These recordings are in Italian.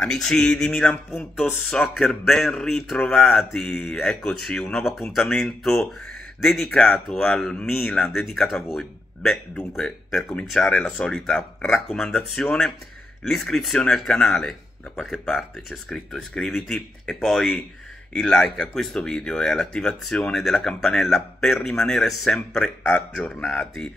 Amici di Milan.soccer, ben ritrovati. Eccoci, un nuovo appuntamento dedicato al Milan, dedicato a voi. Beh, dunque, per cominciare la solita raccomandazione, l'iscrizione al canale, da qualche parte c'è scritto iscriviti, e poi il like a questo video e all'attivazione della campanella per rimanere sempre aggiornati.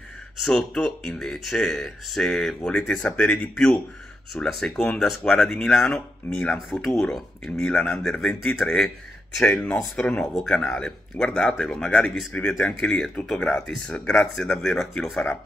Sotto, invece, se volete sapere di più sulla seconda squadra di Milano, Milan Futuro, il Milan Under 23, c'è il nostro nuovo canale. Guardatelo, magari vi iscrivete anche lì, è tutto gratis. Grazie davvero a chi lo farà.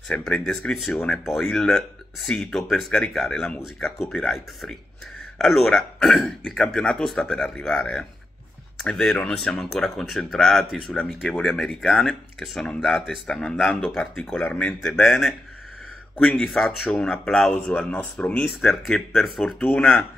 Sempre in descrizione poi il sito per scaricare la musica copyright free. Allora, il campionato sta per arrivare, eh? È vero, noi siamo ancora concentrati sulle amichevoli americane, che sono andate e stanno andando particolarmente bene, quindi faccio un applauso al nostro mister che per fortuna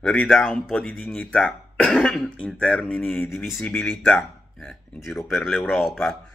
ridà un po' di dignità in termini di visibilità eh, in giro per l'Europa.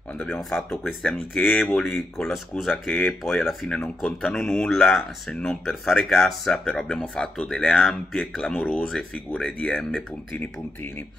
Quando abbiamo fatto queste amichevoli con la scusa che poi alla fine non contano nulla se non per fare cassa però abbiamo fatto delle ampie clamorose figure di M puntini puntini.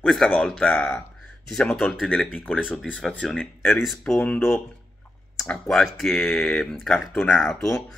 Questa volta ci siamo tolti delle piccole soddisfazioni. Rispondo a qualche cartonato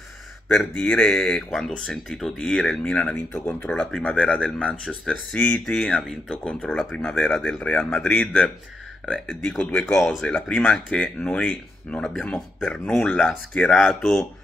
per dire, quando ho sentito dire, il Milan ha vinto contro la primavera del Manchester City, ha vinto contro la primavera del Real Madrid, Beh, dico due cose, la prima è che noi non abbiamo per nulla schierato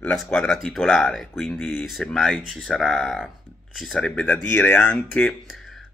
la squadra titolare, quindi semmai ci, sarà, ci sarebbe da dire anche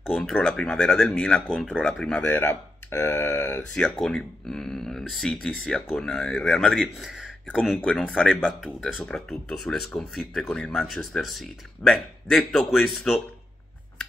contro la primavera del Milan, contro la primavera eh, sia con il mm, City sia con eh, il Real Madrid e comunque non fare battute soprattutto sulle sconfitte con il Manchester City. Bene, detto questo,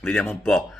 vediamo un po'.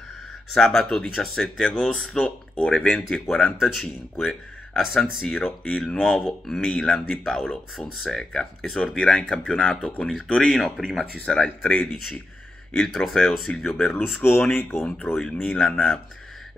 Sabato 17 agosto, ore 20 e 45, a San Siro il nuovo Milan di Paolo Fonseca. Esordirà in campionato con il Torino, prima ci sarà il 13 il trofeo Silvio Berlusconi contro il Milan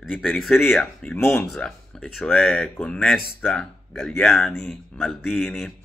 di periferia, il Monza, e cioè con Nesta, Gagliani, Maldini,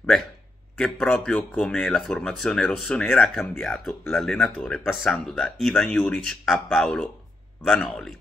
beh, che proprio come la formazione rossonera ha cambiato l'allenatore passando da Ivan Juric a Paolo Vanoli.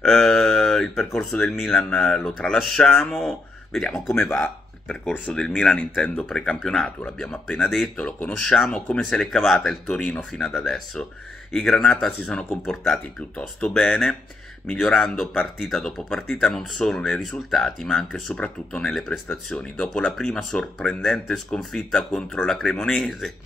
Uh, il percorso del Milan lo tralasciamo, vediamo come va il percorso del Milan intendo precampionato, l'abbiamo appena detto, lo conosciamo, come se l'è cavata il Torino fino ad adesso. I Granata si sono comportati piuttosto bene, migliorando partita dopo partita non solo nei risultati ma anche e soprattutto nelle prestazioni. Dopo la prima sorprendente sconfitta contro la Cremonese,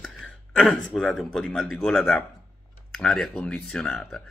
scusate un po' di mal di gola da aria condizionata,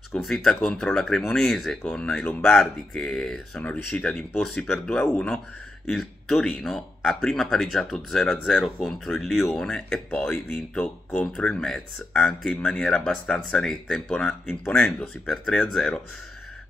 sconfitta contro la Cremonese con i Lombardi che sono riusciti ad imporsi per 2-1, il Torino ha prima pareggiato 0-0 contro il Lione e poi vinto contro il Metz anche in maniera abbastanza netta, imponendosi per 3-0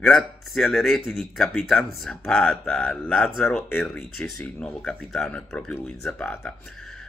grazie alle reti di Capitan Zapata, Lazzaro e Ricci, sì, il nuovo capitano è proprio lui Zapata.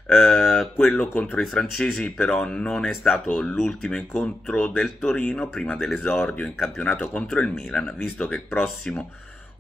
Uh, quello contro i francesi però non è stato l'ultimo incontro del Torino prima dell'esordio in campionato contro il Milan, visto che il prossimo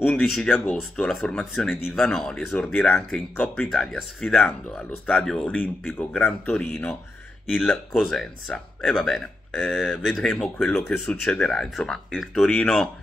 11 di agosto la formazione di Vanoli esordirà anche in Coppa Italia sfidando allo Stadio Olimpico Gran Torino il Cosenza. E va bene, eh, vedremo quello che succederà. Insomma, il Torino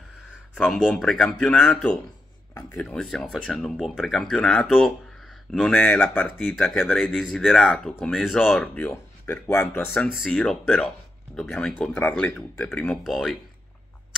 fa un buon precampionato, anche noi stiamo facendo un buon precampionato, non è la partita che avrei desiderato come esordio per quanto a San Siro, però dobbiamo incontrarle tutte prima o poi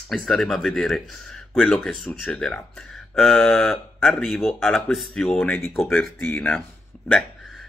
e staremo a vedere quello che succederà. Uh, arrivo alla questione di copertina. Beh,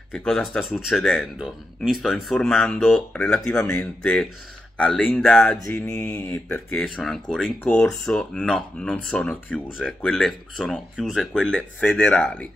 che cosa sta succedendo? Mi sto informando relativamente alle indagini perché sono ancora in corso. No, non sono chiuse, quelle sono chiuse quelle federali.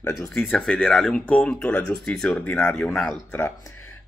La giustizia federale è un conto, la giustizia ordinaria è un'altra.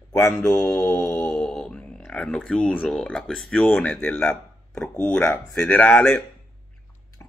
Quando hanno chiuso la questione della procura federale,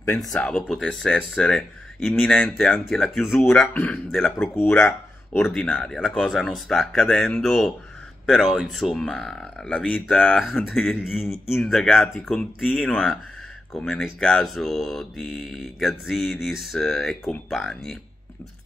pensavo potesse essere imminente anche la chiusura della procura ordinaria. La cosa non sta accadendo, però insomma la vita degli indagati continua, come nel caso di Gazzidis e compagni.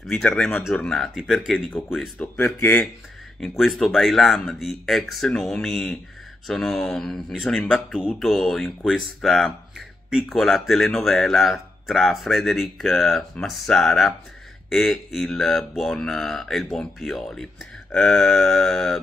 Vi terremo aggiornati. Perché dico questo? Perché in questo bailam di ex nomi sono, mi sono imbattuto in questa piccola telenovela tra Frederic eh, Massara e il buon, e il buon Pioli. Eh,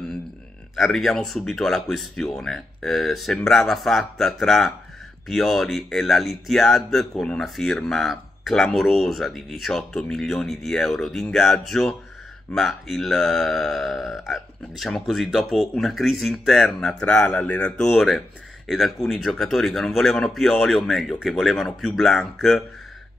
arriviamo subito alla questione. Eh, sembrava fatta tra Pioli e la Litiad con una firma clamorosa di 18 milioni di euro di ingaggio, ma il, eh, diciamo così, dopo una crisi interna tra l'allenatore ed alcuni giocatori che non volevano Pioli, o meglio, che volevano più Blanc,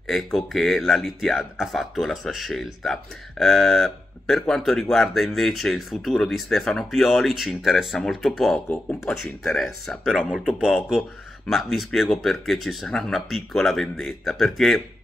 ecco che la Litiad ha fatto la sua scelta. Eh, per quanto riguarda invece il futuro di Stefano Pioli, ci interessa molto poco, un po' ci interessa, però molto poco, ma vi spiego perché ci sarà una piccola vendetta, perché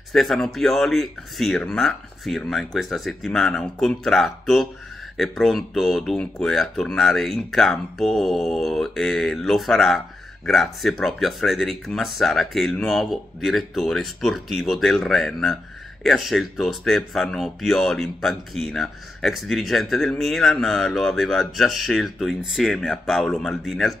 Stefano Pioli firma, firma in questa settimana un contratto, è pronto dunque a tornare in campo e lo farà grazie proprio a Frederic Massara che è il nuovo direttore sportivo del Ren e ha scelto Stefano Pioli in panchina, ex dirigente del Milan, lo aveva già scelto insieme a Paolo Maldini al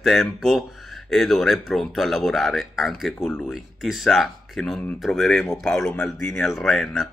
tempo ed ora è pronto a lavorare anche con lui. Chissà che non troveremo Paolo Maldini al Ren.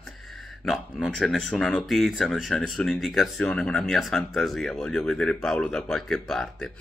No, non c'è nessuna notizia, non c'è nessuna indicazione, è una mia fantasia, voglio vedere Paolo da qualche parte.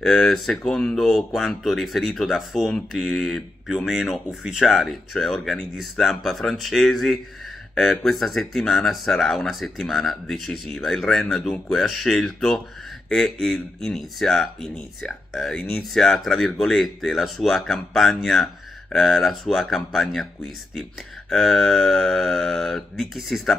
Eh, secondo quanto riferito da fonti più o meno ufficiali, cioè organi di stampa francesi, eh, questa settimana sarà una settimana decisiva. Il Ren dunque ha scelto e inizia, inizia, eh, inizia tra virgolette la sua campagna, eh, la sua campagna acquisti. Eh, di chi si sta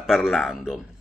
parlando?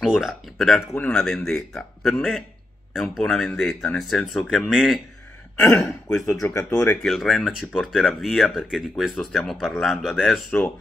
Ora, per alcuni una vendetta, per me è un po' una vendetta, nel senso che a me questo giocatore che il Ren ci porterà via, perché di questo stiamo parlando adesso,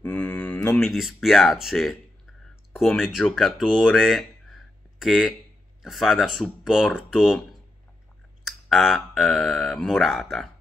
mh, mm, non mi dispiace come giocatore che fa da supporto a eh, Morata.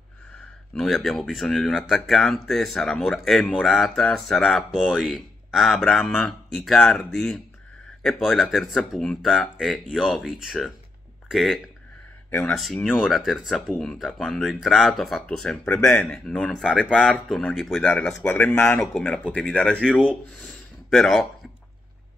Noi abbiamo bisogno di un attaccante, sarà Mor- è Morata, sarà poi Abram, Icardi e poi la terza punta è Jovic, che è una signora terza punta, quando è entrato ha fatto sempre bene, non fa reparto, non gli puoi dare la squadra in mano come la potevi dare a Giroud, però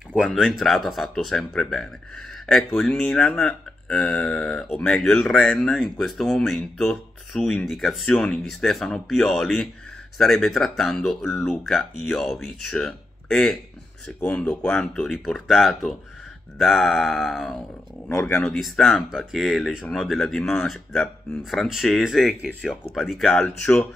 quando è entrato ha fatto sempre bene. Ecco, il Milan, eh, o meglio il Ren, in questo momento, su indicazioni di Stefano Pioli, starebbe trattando Luca Jovic e, secondo quanto riportato da un organo di stampa che è Le Journaux de la Dimanche da, mm, francese che si occupa di calcio,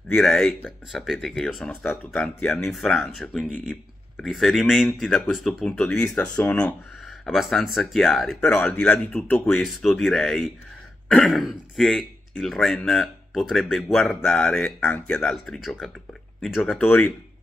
direi, beh, sapete che io sono stato tanti anni in Francia, quindi i riferimenti da questo punto di vista sono abbastanza chiari, però al di là di tutto questo direi che il Ren potrebbe guardare anche ad altri giocatori. I giocatori,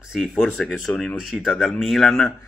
sì, forse che sono in uscita dal Milan,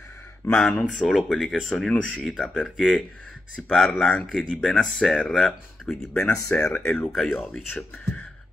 ma non solo quelli che sono in uscita, perché si parla anche di Benasser, quindi Benasser e Luka Jovic.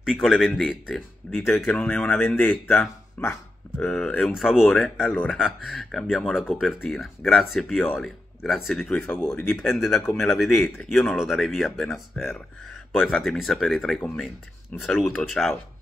Piccole vendette, dite che non è una vendetta? Ma eh, è un favore, allora cambiamo la copertina. Grazie Pioli, grazie dei tuoi favori. Dipende da come la vedete. Io non lo darei via a Benasser. Poi fatemi sapere tra i commenti. Un saluto, ciao.